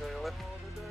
Israeli.